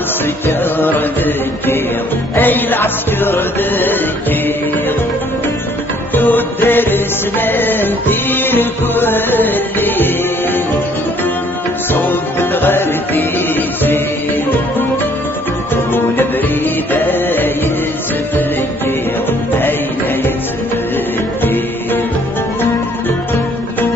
العسكر ذكير أي العسكر ذكير تدرس لنتي كل صوب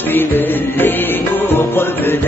نحوش في الليل وقبل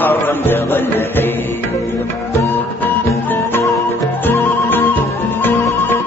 حرم غلحير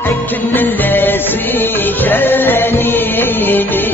أكن اللاسي جانيني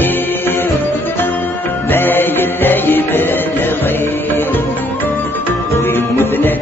ما يلاي بالغير ويموتنا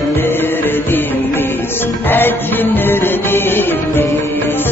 النار ديميس أجي النار ديميس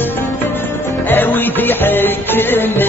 أوي في حكمنا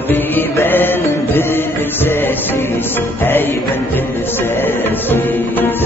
في بند الساسيس أي بند الساسيس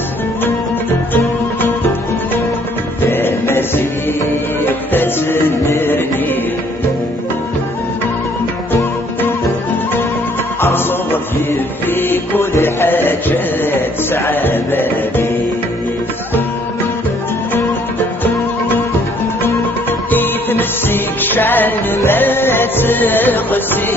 تمسيك تسنرني أصل في كل حاجة تسعى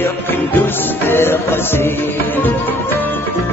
يقين دوس قسيم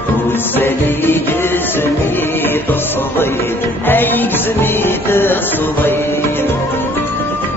والسلي جسمي تصضيم أي جسمي تصضيم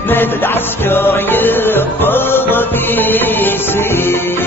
ما تدعسكر يقض بيسين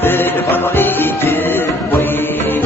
في الفضل يتبوين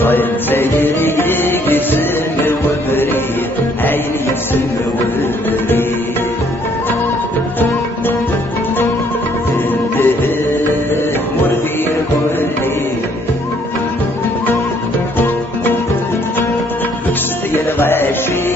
طيب زي يقسم وبريد عين يقسم وبريد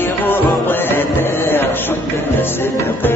الغاشي غروانا شك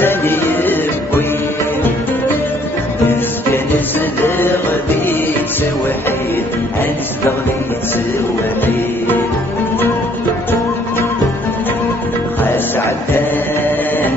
ويديو سليب وين نسكن صدق بيت وحيد انسدغ بيت وحيد خاس عدان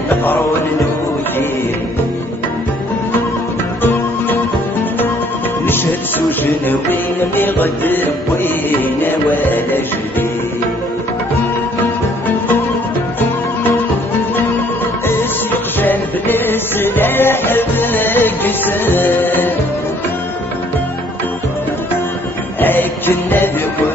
نشهد سجن وين مغدب وين ولا جديد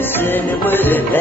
versin bu elini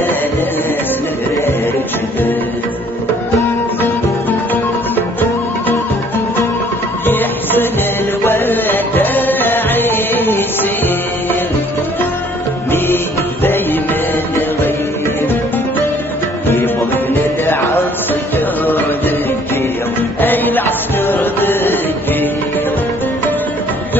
ver çünkü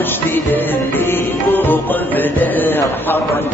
نحو جديد اللي وقف دار حرم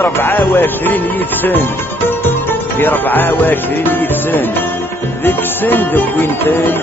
ربعة وعشرين يفسن في ربعة وعشرين يفسن ذيك السن دوك وين كان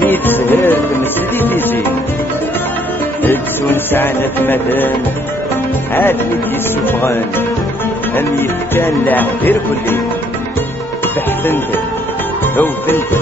ميت سهر تمسدي في زين اكسون سعنا في مكان عاد ميت يسفغان هم يفتان لعبير كلي. بحثنت. هو بنت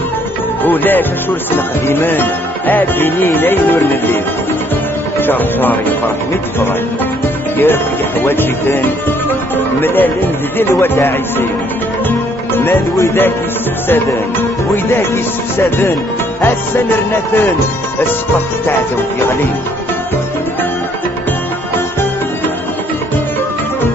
ولاك شور سنق ديمان اكينين أي نور نليل شهر شهر يفرح فرح يرفع حوال شيطان ملال نزدي الوداع عيسين مال ويداك السفسادان ويداك السفسادان هسا نرنثان السقط تاعتهم في غليل